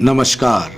नमस्कार।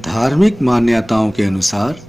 धार्मिक मान्यताओं के अनुसार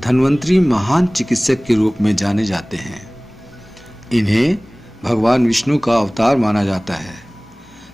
धन्वंतरी महान चिकित्सक के रूप में जाने जाते हैं। इन्हें भगवान विष्णु का अवतार माना जाता है।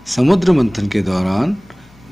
समुद्र मंथन के दौरान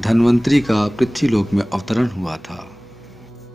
धन्वंतरी का पृथ्वीलोक में अवतरण हुआ था।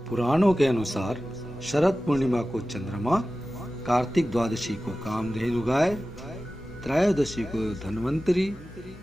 पुराणों के अनुसार शरद पूर्णिमा को चंद्रमा, कार्तिक द्वादशी को कामधेनु गाय, त्रयोदशी को धन्वंतरी,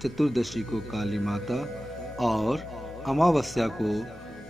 चतुर्दशी को काली माता और अमावस्या को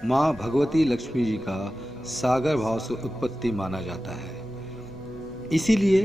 माँ भगवती लक्ष्मी जी का सागर भाव से उत्पत्ति माना जाता है। इसीलिए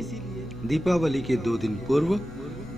दीपावली के दो दिन पूर्व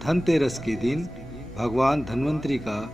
धनतेरस के दिन भगवान धन्वंतरी का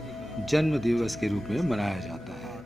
जन्म दिवस के रूप में मनाया जाता है।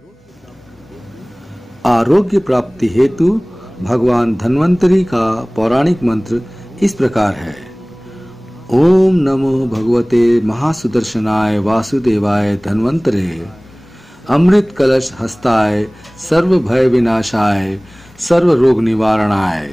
आरोग्य प्राप्ति हेतु भगवान धन्वंतरी का पौराणिक मंत्र इस प्रकार है। ओम नमो भगवते महासुदर्शनाय वासुदेवाय धन्वंतरे। अमृत कलश हस्ताय, सर्व भय विनाशाय, सर्व रोग निवारणाय।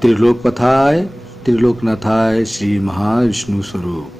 त्रिलोकपथाय, त्रिलोकनाथाय श्री महाविष्णु स्वरूप।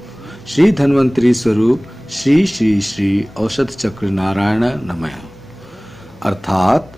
श्री धन्वंतरी स्वरूप, श्री श्री श्री औषध चक्र नारायण नमः। अर्थात,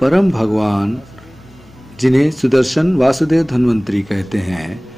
परम भगवान, जिन्हें सुदर्शन वासुदेव धन्वंतरी कहते हैं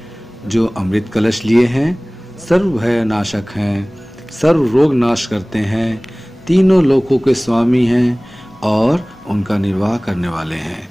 जो अमृत कलश लिए हैं, सर्व भय नाशक हैं, सर्व रोग नाश करते हैं, तीनों लोकों के स्वामी हैं और उनका निर्वाह करने वाले हैं।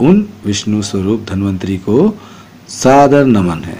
उन विष्णु स्वरूप धन्वंतरी को सादर नमन है।